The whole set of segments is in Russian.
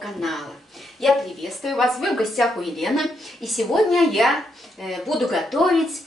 канала. Я приветствую вас, вы в гостях у Елены. И сегодня я э, буду готовить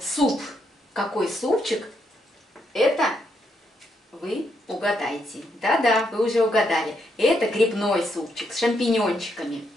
суп. Какой супчик? Это вы угадаете. Да-да, вы уже угадали. Это грибной супчик с шампиньончиками.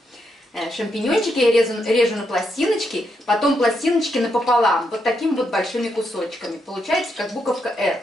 Э, шампиньончики я режу, режу на пластиночки, потом пластиночки напополам, вот такими вот большими кусочками. Получается как буковка «Р».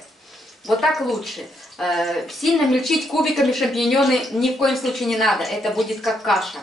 Вот так лучше. Э, сильно мельчить кубиками шампиньоны ни в коем случае не надо, это будет как каша.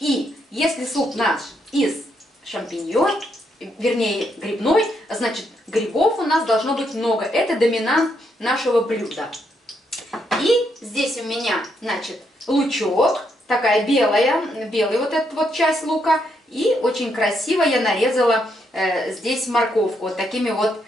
И если суп наш из шампиньон, вернее грибной, значит грибов у нас должно быть много. Это доминант нашего блюда. И здесь у меня, значит, лучок, такая белая, белый вот эта вот часть лука. И очень красиво я нарезала э, здесь морковку вот такими вот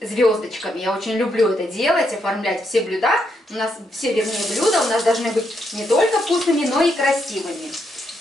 звездочками. Я очень люблю это делать, оформлять все блюда. У нас все, вернее, блюда у нас должны быть не только вкусными, но и красивыми.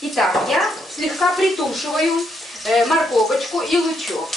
Итак, я слегка притушиваю э, морковочку и лучок.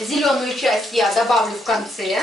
Зеленую часть я добавлю в конце.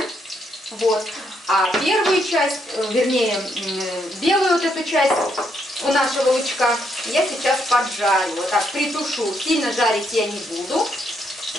Вот. А первую часть, э, вернее, белую вот эту часть у нашего лучка я сейчас поджарю. Вот так притушу. Сильно жарить я не буду.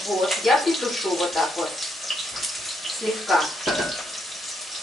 Вот, я притушу вот так вот слегка.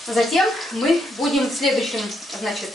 Затем мы будем следующим, значит,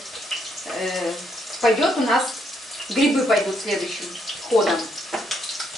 э, пойдет у нас, грибы пойдут следующим ходом.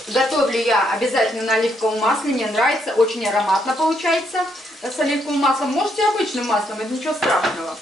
Готовлю я обязательно на оливковом масле, мне нравится, очень ароматно получается с оливковым маслом. Можете обычным маслом, это ничего страшного.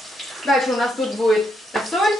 Дальше у нас тут будет соль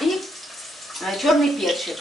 и э, черный перчик.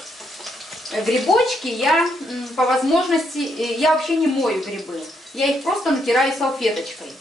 Грибочки я по возможности, э, я вообще не мою грибы я их просто натираю салфеточкой.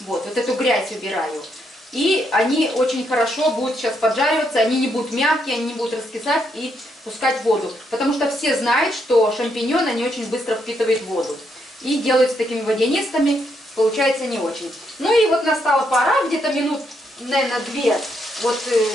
Вот, вот эту грязь убираю. И они очень хорошо будут сейчас поджариваться, они не будут мягкие, они не будут раскисать и пускать воду. Потому что все знают, что шампиньоны, они очень быстро впитывают воду. И делаются такими водянистыми, получается не очень. Ну и вот настала пора, где-то минут, наверное, две, вот э,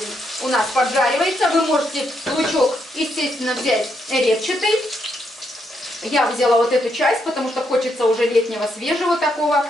у нас поджаривается. Вы можете лучок, естественно, взять репчатый, я взяла вот эту часть, потому что хочется уже летнего свежего такого.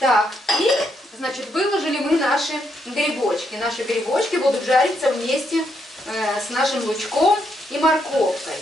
Так, и, значит, выложили мы наши грибочки. Наши грибочки будут жариться вместе э, с нашим лучком и морковкой.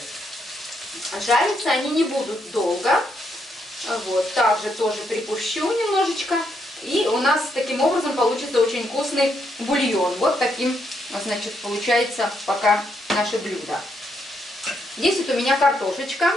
Жариться они не будут долго. Вот, также тоже припущу немножечко. И у нас таким образом получится очень вкусный бульон. Вот таким, значит, получается пока наше блюдо. Здесь вот у меня картошечка.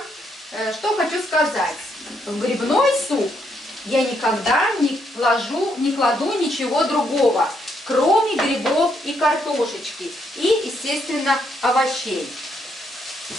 Э, что хочу сказать. В грибной суп я никогда не ложу, не кладу ничего другого, кроме грибов и картошечки. И, естественно, овощей.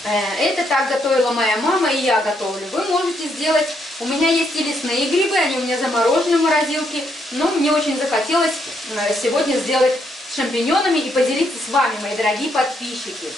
Э, это так готовила моя мама, и я готовлю. Вы можете сделать... У меня есть и лесные грибы, они у меня заморожены в морозилке, но мне очень захотелось э, сегодня сделать с шампиньонами и поделиться с вами, мои дорогие подписчики.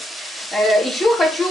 Еще хочу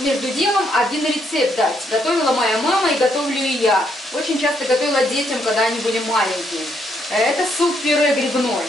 между делом один рецепт дать. Готовила моя мама и готовлю и я. Очень часто готовила детям, когда они были маленькие. Это суп-пюре грибной.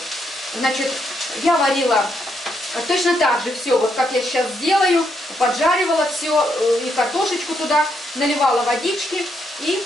Значит, я варила точно так же все, вот как я сейчас делаю, поджаривала все, э, и картошечку туда, наливала водички, и,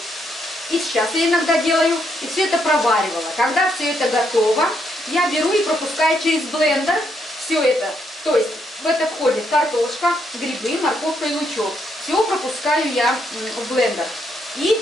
и сейчас я иногда делаю, и все это проваривала. Когда все это готово, я беру и пропускаю через блендер все это, то есть в это входит картошка, грибы, морковка и лучок. Все пропускаю я в блендер. И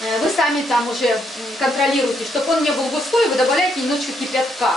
э, вы сами там уже контролируете, чтобы он не был густой, вы добавляете немножечко кипятка.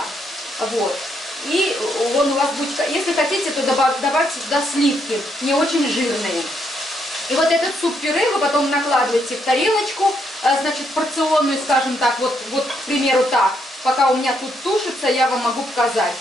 Вот. И он у вас будет, если хотите, то добавьте сюда сливки, не очень жирные. И вот этот суп-пюре вы потом накладываете в тарелочку, э, значит, порционную, скажем так, вот, вот, к примеру, так. Пока у меня тут тушится, я вам могу показать.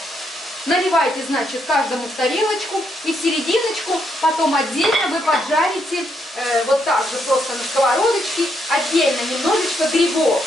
Наливайте, значит, каждому в тарелочку и в серединочку, потом отдельно вы поджарите э, вот так же просто на сковородочке, отдельно немножечко грибов.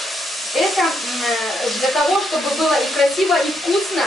Это э, для того, чтобы было и красиво, и вкусно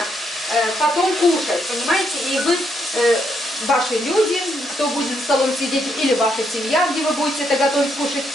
э, потом кушать, понимаете? И вы, э, ваши люди, кто будет за столом сидеть, или ваша семья, где вы будете это готовить, кушать,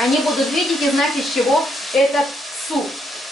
они будут видеть и знать, из чего этот суп.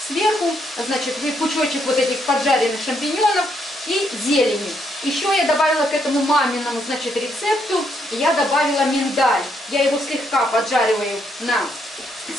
Сверху, значит, пучочек вот этих поджаренных шампиньонов и зелени. Еще я добавила к этому маминому, значит, рецепту, я добавила миндаль. Я его слегка поджариваю на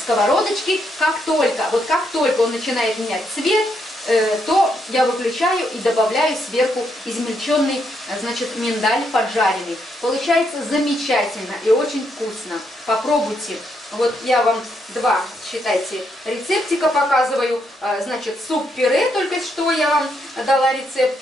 сковородочке. Как только, вот как только он начинает менять цвет, э, то я выключаю и добавляю сверху измельченный, значит, миндаль поджаренный. Получается замечательно и очень вкусно. Попробуйте. Вот я вам два, считайте, рецептика показываю. Э, значит, суп-пюре только что я вам дала рецепт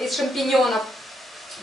из шампиньонов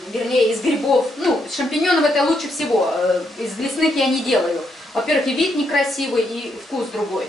вернее, из грибов. Ну, шампиньонов это лучше всего. Из лесных я не делаю. Во-первых, и вид некрасивый, и вкус другой.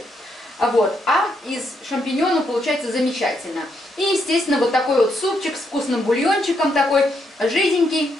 А вот. А из шампиньонов получается замечательно. И, естественно, вот такой вот супчик с вкусным бульончиком такой, жиденький.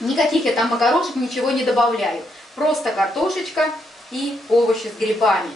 Никаких я там макарошек, ничего не добавляю. Просто картошечка и овощи с грибами.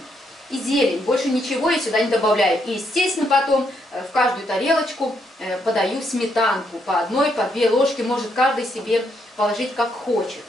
И зелень, больше ничего я сюда не добавляю. И, естественно, потом э, в каждую тарелочку э, подаю сметанку. По одной, по две ложки, может каждый себе положить как хочет.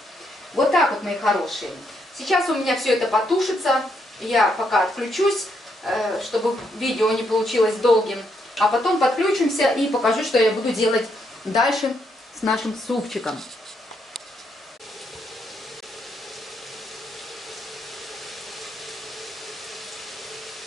Вот так вот, мои хорошие. Сейчас у меня все это потушится. Я пока отключусь. Э, чтобы видео не получилось долгим. А потом подключимся и покажу, что я буду делать дальше с нашим супчиком.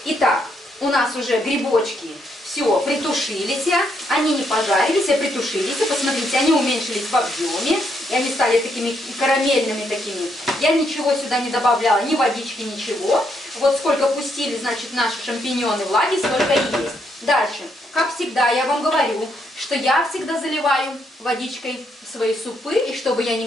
Итак, у нас уже грибочки все притушились, они не пожарились, а притушились. Посмотрите, они уменьшились в объеме, и они стали такими карамельными такими. Я ничего сюда не добавляла, ни водички, ничего. Вот сколько пустили, значит, наши шампиньоны влаги, столько и есть. Дальше, как всегда, я вам говорю, что я всегда заливаю водичкой свои супы, и чтобы я не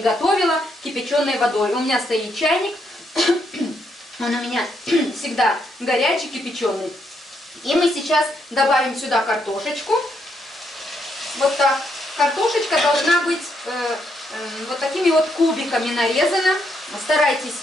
готовила кипяченой водой. У меня стоит чайник, он у меня всегда горячий, кипяченый. И мы сейчас добавим сюда картошечку. Вот так. Картошечка должна быть э, э, вот такими вот кубиками нарезана. Старайтесь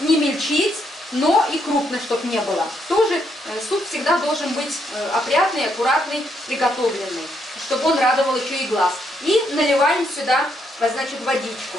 не мельчить, но и крупно, чтобы не было. Тоже э, суп всегда должен быть э, опрятный, аккуратный, приготовленный, чтобы он радовал еще и глаз. И наливаем сюда, значит, водичку.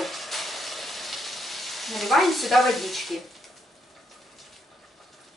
Наливаем сюда водички.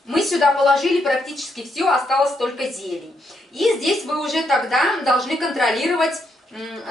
Мы сюда положили практически все, осталось только зелень. И здесь вы уже тогда должны контролировать,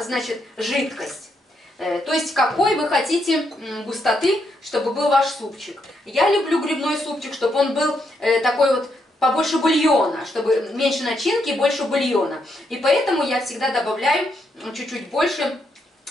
значит, жидкость. Э, то есть какой вы хотите густоты, чтобы был ваш супчик. Я люблю грибной супчик, чтобы он был э, такой вот побольше бульона, чтобы меньше начинки и больше бульона. И поэтому я всегда добавляю чуть-чуть больше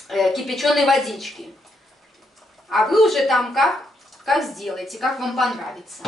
э, кипяченой водички. А вы уже там как, как сделаете, как вам понравится.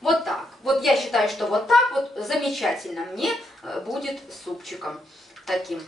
Вот так. Вот я считаю, что вот так вот замечательно мне э, будет супчиком таким.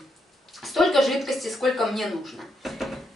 Столько жидкости, сколько мне нужно.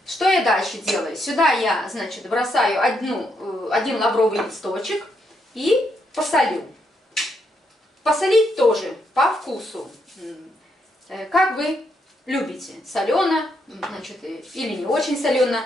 Что я дальше делаю? Сюда я, значит, бросаю одну, э, один лавровый листочек и посолю. Посолить тоже по вкусу. Э, как вы любите, солено, значит, или не очень солено.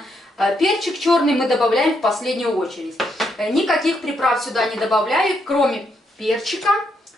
Перчик черный мы добавляем в последнюю очередь. Э, никаких приправ сюда не добавляю, кроме перчика,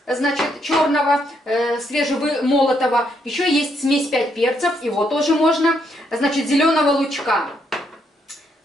значит, черного, э, свежемолотого. Еще есть смесь 5 перцев, его тоже можно. Значит, зеленого лучка.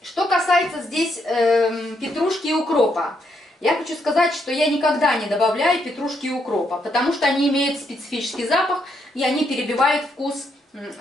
Что касается здесь э, петрушки и укропа. Я хочу сказать, что я никогда не добавляю петрушки и укропа, потому что они имеют специфический запах, и они перебивают вкус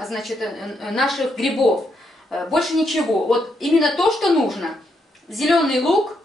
значит, э, наших грибов. Больше ничего. Вот именно то, что нужно. Зеленый лук,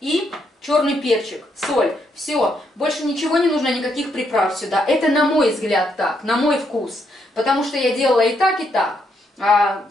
и черный перчик, соль. Все, больше ничего не нужно, никаких приправ сюда. Это на мой взгляд так, на мой вкус. Потому что я делала и так, и так. А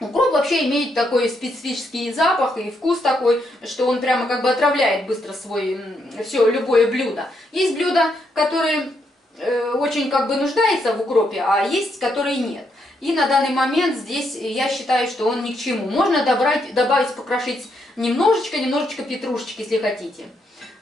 укроп вообще имеет такой специфический запах и вкус такой, что он прямо как бы отравляет быстро свой, все, любое блюдо. Есть блюда, которые э, очень как бы нуждаются в укропе, а есть, которые нет. И на данный момент здесь я считаю, что он ни к чему. Можно добавить, добавить покрошить немножечко, немножечко петрушечки, если хотите.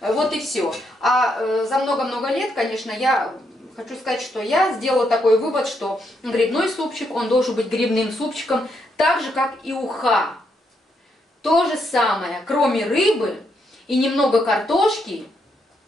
Вот и все. А э, за много-много лет, конечно, я хочу сказать, что я сделала такой вывод, что грибной супчик, он должен быть грибным супчиком, так же, как и уха. То же самое, кроме рыбы и немного картошки,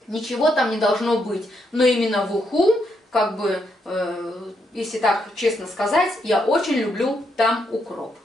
ничего там не должно быть. Но именно в уху как бы, э, если так честно сказать, я очень люблю там укроп.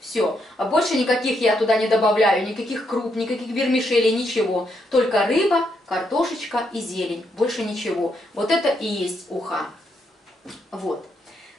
Все. А больше никаких я туда не добавляю, никаких круп, никаких вермишелей, ничего. Только рыба, картошечка и зелень. Больше ничего. Вот это и есть уха. Вот.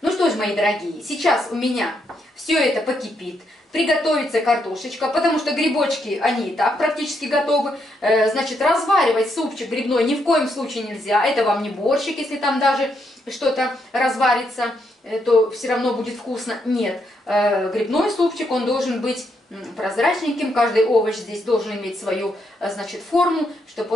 Ну что ж, мои дорогие, сейчас у меня все это покипит приготовится картошечка, потому что грибочки, они и так практически готовы. Э, значит, разваривать супчик грибной ни в коем случае нельзя. Это вам не борщик, если там даже что-то разварится, э, то все равно будет вкусно. Нет, э, грибной супчик, он должен быть прозрачненьким, каждый овощ здесь должен иметь свою, э, значит, форму, чтобы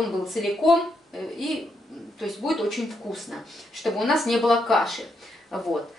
он был целиком, и, то есть будет очень вкусно, чтобы у нас не было каши. Вот.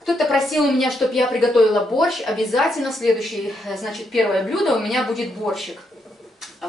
Кто-то просил у меня, чтобы я приготовила борщ. Обязательно следующее, значит, первое блюдо у меня будет борщик.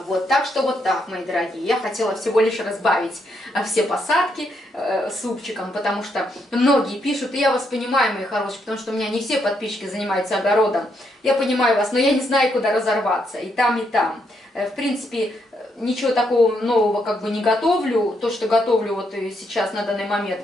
Вот, так что вот так, мои дорогие. Я хотела всего лишь разбавить а, все посадки э, супчиком, потому что многие пишут, и я вас понимаю, мои хорошие, потому что у меня не все подписчики занимаются огородом. Я понимаю вас, но я не знаю, куда разорваться, и там, и там. Э, в принципе, ничего такого нового как бы не готовлю. То, что готовлю вот сейчас на данный момент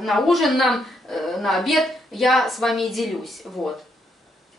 на ужин нам, э, на обед, я с вами и делюсь. Вот.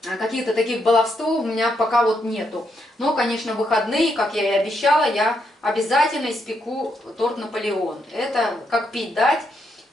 А каких-то таких баловств у меня пока вот нету. Но, конечно, выходные, как я и обещала, я обязательно испеку торт Наполеон. Это как пить дать.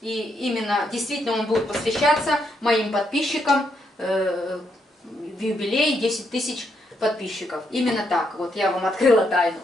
И именно, действительно, он будет посвящаться моим подписчикам э, в юбилей 10 тысяч подписчиков. Именно так. Вот я вам открыла тайну.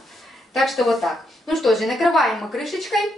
Так что вот так. Ну что же, накрываем мы крышечкой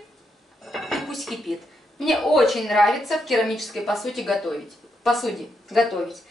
и пусть кипит. Мне очень нравится в керамической посуде готовить. Посуде готовить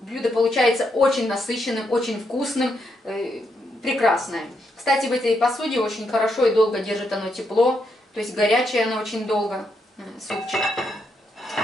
блюдо получается очень насыщенным, очень вкусным, э, прекрасное. Кстати, в этой посуде очень хорошо и долго держит оно тепло, то есть горячее оно очень долго, э, супчик.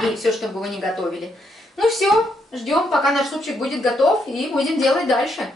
И все, что бы вы не готовили. Ну все, ждем, пока наш супчик будет готов, и будем делать дальше.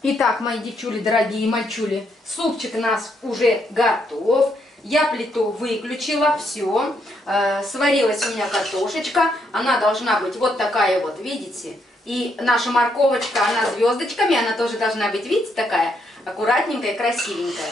Итак, мои девчули, дорогие мальчули, супчик у нас уже готов. Я плиту выключила, все. Э, сварилась у меня картошечка. Она должна быть вот такая вот, видите? И наша морковочка, она звездочками, она тоже должна быть, видите, такая аккуратненькая, красивенькая.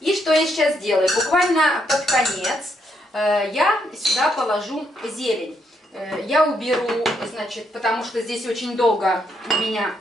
И что я сейчас делаю? Буквально под конец э, я сюда положу зелень. Э, я уберу, значит, потому что здесь очень долго у меня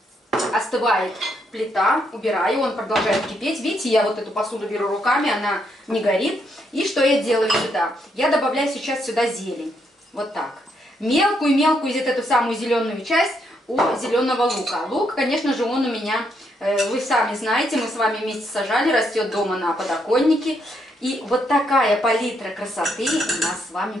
остывает плита, убираю, он продолжает кипеть. Видите, я вот эту посуду беру руками, она не горит. И что я делаю сюда? Я добавляю сейчас сюда зелень. Вот так. Мелкую-мелкую эту самую зеленую часть у зеленого лука. Лук, конечно же, он у меня, э, вы сами знаете, мы с вами вместе сажали, растет дома на подоконнике. И вот такая палитра красоты у нас с вами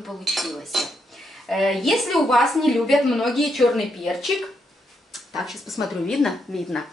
получилась. Э, если у вас не любят многие черный перчик, так, сейчас посмотрю, видно? Видно.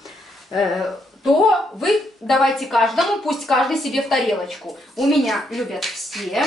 Э, то вы давайте каждому, пусть каждый себе в тарелочку. У меня любят все,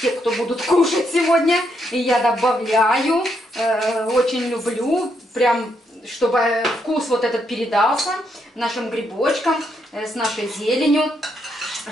те, кто будут кушать сегодня. И я добавляю, э, очень люблю, прям чтобы вкус вот этот передался нашим грибочкам, э, с нашей зеленью,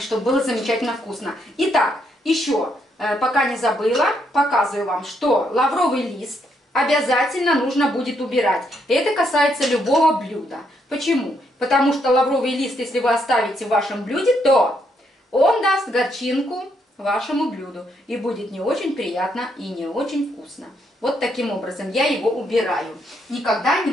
чтобы было замечательно вкусно. Итак, еще, пока не забыла, показываю вам, что лавровый лист – обязательно нужно будет убирать. Это касается любого блюда. Почему? Потому что лавровый лист, если вы оставите в вашем блюде, то он даст горчинку вашему блюду. И будет не очень приятно и не очень вкусно. Вот таким образом я его убираю. Никогда не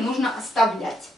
нужно оставлять.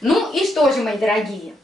Ну и что же, мои дорогие?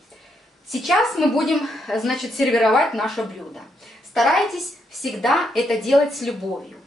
Сейчас мы будем, значит, сервировать наше блюдо. Старайтесь всегда это делать с любовью.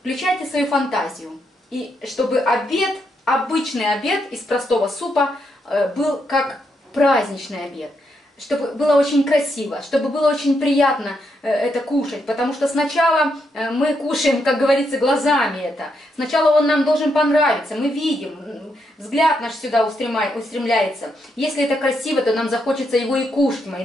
Включайте свою фантазию. И чтобы обед, обычный обед из простого супа э, был как праздничный обед – чтобы было очень красиво, чтобы было очень приятно э, это кушать, потому что сначала э, мы кушаем, как говорится, глазами это. Сначала он нам должен понравиться, мы видим, взгляд наш сюда устремляется. Если это красиво, то нам захочется его и кушать, мои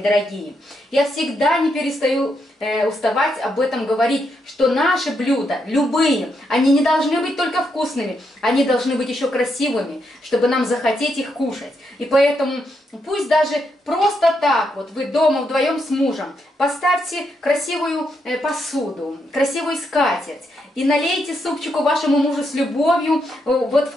дорогие. Я всегда не перестаю э, уставать об этом говорить, что наши блюда, любые, они не должны быть только вкусными, они должны быть еще красивыми, чтобы нам захотеть их кушать. И поэтому пусть даже просто так вот вы дома вдвоем с мужем поставьте красивую э, посуду, красивую скатерть и налейте супчику вашему мужу с любовью э, вот в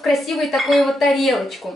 красивую такую вот тарелочку.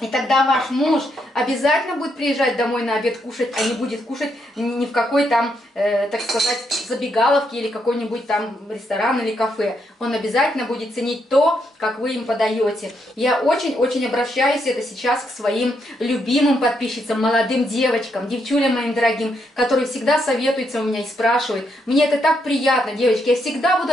И тогда ваш муж обязательно будет приезжать домой на обед кушать, а не будет кушать ни в какой там, э, так сказать, забегаловке или какой-нибудь там ресторан или кафе. Он обязательно будет ценить то, как вы им подаете. Я очень-очень обращаюсь это сейчас к своим любимым подписчицам, молодым девочкам, девчулям моим дорогим, которые всегда советуются у меня и спрашивают. Мне это так приятно, девочки, я всегда буду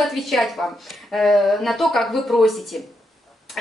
отвечать вам э, на то, как вы просите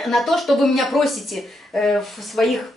на то, что вы меня просите э, в своих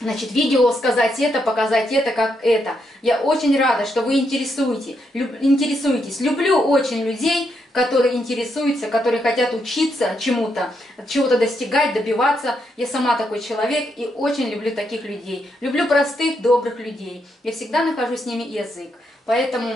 значит, видео сказать это, показать это, как это. Я очень рада, что вы интересуете, люб, интересуетесь. Люблю очень людей, которые интересуются, которые хотят учиться чему-то, чего-то достигать, добиваться. Я сама такой человек и очень люблю таких людей. Люблю простых, добрых людей. Я всегда нахожу с ними язык. Поэтому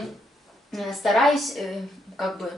э, стараюсь э, как бы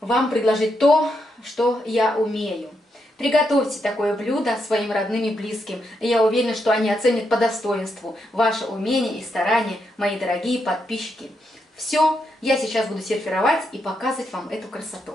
вам предложить то, что я умею. Приготовьте такое блюдо своим родным и близким, и я уверена, что они оценят по достоинству ваше умение и старание, мои дорогие подписчики. Все, я сейчас буду сервировать и показывать вам эту красоту.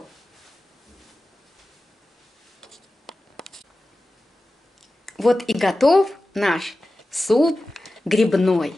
Вот и готов наш суп грибной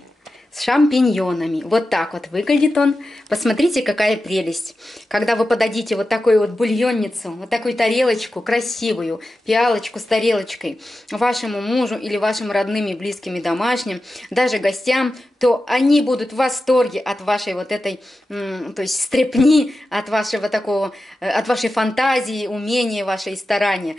с шампиньонами. Вот так вот выглядит он. Посмотрите, какая прелесть. Когда вы подадите вот такую вот бульонницу, вот такую тарелочку красивую, пиалочку с тарелочкой вашему мужу или вашим родным и близким и домашним, даже гостям, то они будут в восторге от вашей вот этой, то есть стрепни, от вашего такого, э, от вашей фантазии, умения, вашей старания.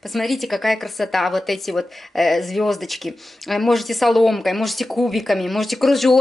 Посмотрите, какая красота, вот эти вот э, звездочки. Э, можете соломкой, можете кубиками, можете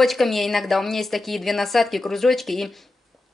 кружочками я иногда. У меня есть такие две насадки, кружочки и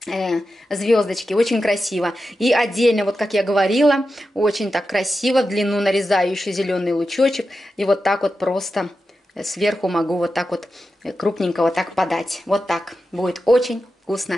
э, звездочки, очень красиво. И отдельно, вот как я говорила, очень так красиво, в длину нарезаю еще зеленый лучочек, и вот так вот просто сверху могу вот так вот крупненько вот так подать. Вот так будет очень вкусно.